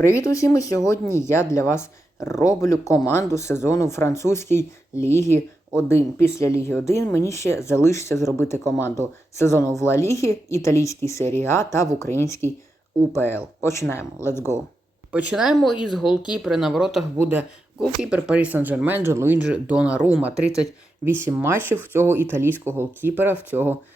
Привіт усім! І Сьогодні я для вас роблю команду сезону французькій Ліги 1. Після Ліги 1 мені ще залишиться зробити команду сезону в Ла Лігі, італійській серії А та в українській УПЛ. Починаємо. Let's go. Починаємо із голкіпера на воротах буде голкіпер Парі Сен-Жермен Джанлуїджі Донарума. 38 матчів цього італійського голкіпера в цього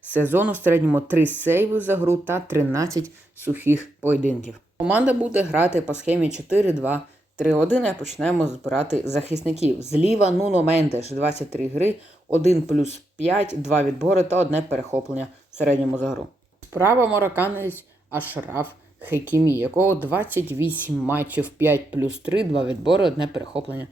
сезону. В середньому 3 сейви за гру та 13 сухих поєдинків. Команда буде грати по схемі 4-2. 3-1 і починаємо збирати захисників. Зліва Нуно Мендеш, 23 гри, 1 плюс 5, 2 відбори та одне перехоплення в середньому за гру. Справа марокканець Ашраф Хекімі, якого 28 матчів 5 плюс 3, 2 відбори, одне перехоплення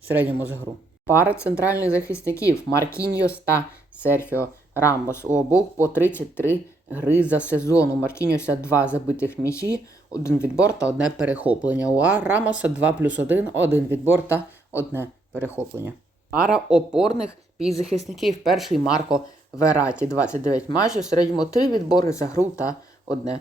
в середньому за гру. Пара центральних захисників Маркіньос та Серхіо Рамос. У обох по 33 гри за сезон. У Маркіньоса 2 забитих м'ячі, один відбор та одне перехоплення. У А Рамоса 2 плюс 1, один відбор та одне перехоплення. Пара опорних півзахисників. Перший Марко Вераті, 29 матчів, в середньому 3 відбори за гру та одне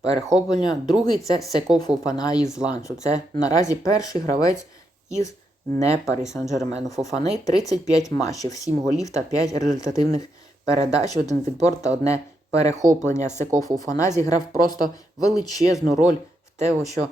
перехоплення. Другий це Секо Фофана із Лансу. Це наразі перший гравець із не Парі Сан-Жермену. Фофани 35 матчів, 7 голів та 5 результативних передач, один відбор та одне перехоплення. Секо Фофана зіграв просто величезну роль в те, що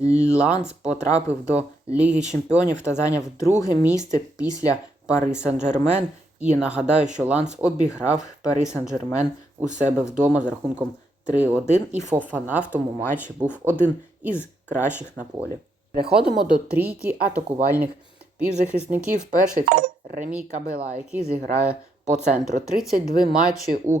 Ланс потрапив до Ліги Чемпіонів та зайняв друге місце після Пари Сан-Жермен. І нагадаю, що Ланс обіграв Пари Сан-Жермен у себе вдома з рахунком 3-1, і Фофана в тому матчі був один із кращих на полі. Переходимо до трійки атакувальних півзахисників. Перший це Ремі Кабела, який зіграє по центру. 32 матчі у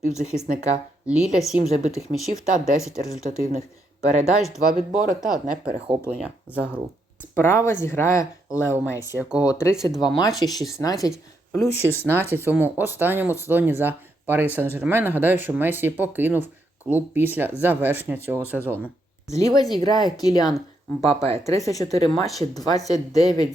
півзахисника Ліля, 7 забитих м'ячів та 10 результативних передач, 2 відбори та одне перехоплення за гру. Справа зіграє Лео Месі, якого 32 матчі, 16 плюс 16 в цьому останньому сезоні за Пари Сен-Жермен. Нагадаю, що Месі покинув клуб після завершення цього сезону. Зліва зіграє Кіліан Мбапе. 34 матчі, 29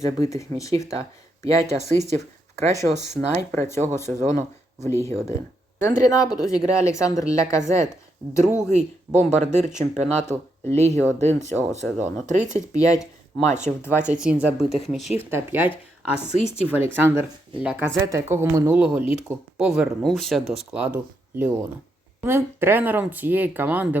забитих м'ячів та 5 асистів кращого снайпера цього сезону в Лігі 1. В центрі нападу зіграє Олександр Ляказет, другий бомбардир чемпіонату Ліги 1 цього сезону. 35 матчів, 27 забитих м'ячів та 5 асистів Олександр Ляказета, якого минулого літку повернувся до складу Ліону. Головним тренером цієї команди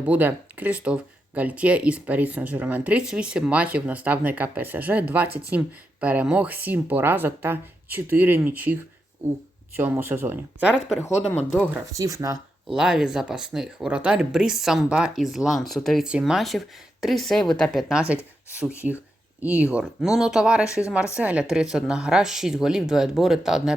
буде Крістоф Гальтє із Парі Сен-Жермен. 38 матчів наставника ПСЖ, 27 перемог, 7 поразок та 4 нічих у цьому сезоні. Зараз переходимо до гравців на лаві запасних. Воротар Бріс Самба із Лансу. 30 матчів, 3 сейви та 15 сухих ігор. Нуно товариш із Марселя, 31 гра, 6 голів, 2 відбори та одне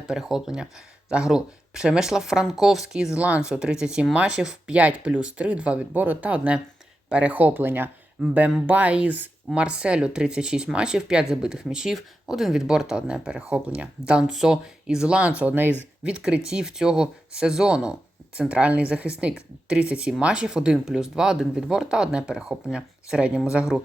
перехоплення за гру. Przemyslav Франковський з Лансу, 37 матчів, 5 плюс 3, 2 відбори та одне перехоплення. Бемба із Марселю 36 матчів, 5 забитих м'ячів, один відбор та одне перехоплення. Данцо із Лансу, одне із відкриттів цього сезону. Центральний захисник 37 матчів, 1 плюс 2, 1 відбор та одне перехоплення в середньому за гру.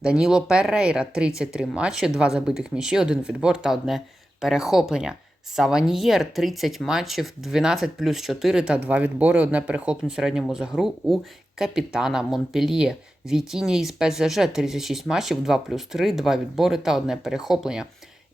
Даніло Перейра 33 матчі, 2 забитих м'ячі, 1 відбор та одне перехоплення. Саваньєр 30 матчів, 12 плюс 4 та 2 відбори, одне перехоплення в середньому за гру у капітана Монпельє. Вітіні із ПСЖ 36 матчів, 2 плюс 3, 2 відбори та одне перехоплення.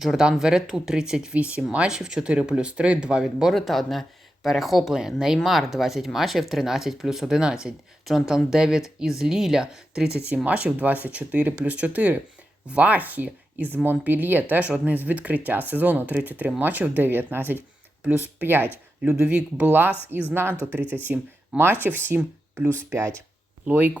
Джордан Верету 38 матчів, 4 плюс 3, 2 відбори та одне перехоплення. Неймар 20 матчів, 13 плюс 11. Джонатан Девід із Ліля 37 матчів, 24 плюс 4. Вахі із Монпельє теж одне з відкриття сезону 33 матчів, 19 плюс 5. Людовік Блас із Нанто 37 матчів, 7 плюс 5. Лоїк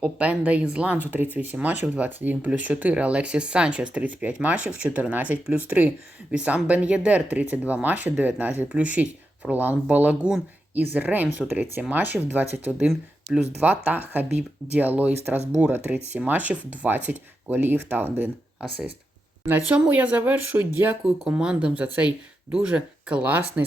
Опенда із Лансу 38 матчів, 21 плюс 4. Алексіс Санчес 35 матчів, 14 плюс 3. Вісам Бен Єдер 32 матчі, 19 плюс 6. Фролан Балагун із Реймсу 30 матчів, 21 плюс 2 та Хабіб Діало із Страсбура 37 матчів, 20 голів та 1 асист. На цьому я завершую. Дякую командам за цей дуже класний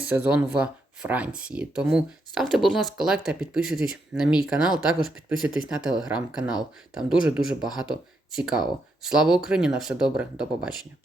сезон в Франції. Тому ставте, будь ласка, лайк та підписуйтесь на мій канал. Також підписуйтесь на телеграм-канал. Там дуже-дуже багато цікаво. Слава Україні! На все добре, до побачення.